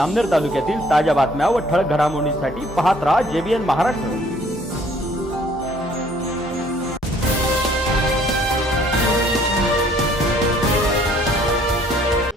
आमनेर तालुक्यातील ताज्या बातम्या व ठळक घडामोडींसाठी पाहत राहा जेबीएन महाराष्ट्र.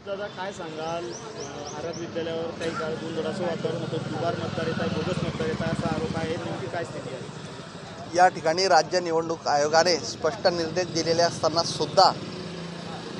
दादा काय सांगाल? अं, आरत विद्यालयावर काही काळ गोंधळाचं वातावरण होतं. दुबार मतदार येत आहे बोगस मतदार येत आहे असा आरोप आहे. नेमकी काय स्थिती आहे? या ठिकाणी राज्य निवडणूक आयोगाने स्पष्ट निर्देश दिलेले असताना सुद्धा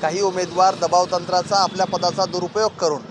काही उमेदवार दबावतंत्राचा आपल्या पदाचा दुरुपयोग करून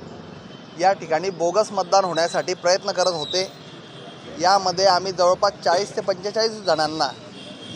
या ठिकाणी बोगस मतदान होण्यासाठी प्रयत्न करत होते. यामध्ये आम्ही जवळपास चाळीस ते पंचेचाळीस जणांना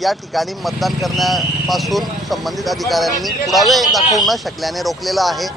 या ठिकाणी मतदान करण्यापासून संबंधित अधिकाऱ्यांनी पुरावे दाखवू न शकल्याने रोखलेलं आहे.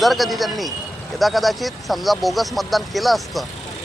जर कधी त्यांनी यदा कदाचित समजा बोगस मतदान केलं असतं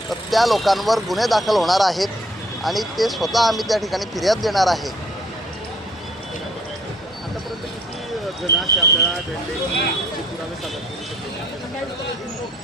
तर त्या लोकांवर गुन्हे दाखल होणार आहेत आणि ते स्वतः आम्ही त्या ठिकाणी फिर्याद देणार आहे. आतापर्यंत किती जण असे आपल्याला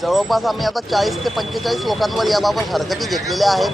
जवळपास आम्ही आता चाळीस ते पंचेचाळीस लोकांवर याबाबत हरकती घेतलेल्या आहेत.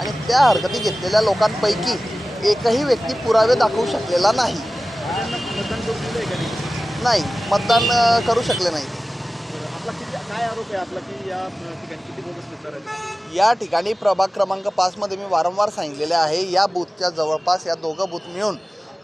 आणि त्या हरकती घेतलेल्या लोकांपैकी एकही व्यक्ती पुरावे दाखवू शकलेला नाही. नाही मतदान करू शकले नाही. या ठिकाणी या ठिकाणी प्रभाग क्रमांक पाचमध्ये मी वारंवार सांगितलेले आहे. या बूथच्या जवळपास या दोघं बूथ मिळून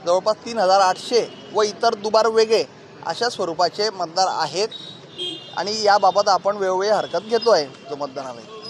जवळपास तीन हजार आठशे व इतर दुबार वेगळे अशा स्वरूपाचे मतदार आहेत आणि याबाबत आपण वेळोवेळी हरकत घेतो आहे जो मतदानालय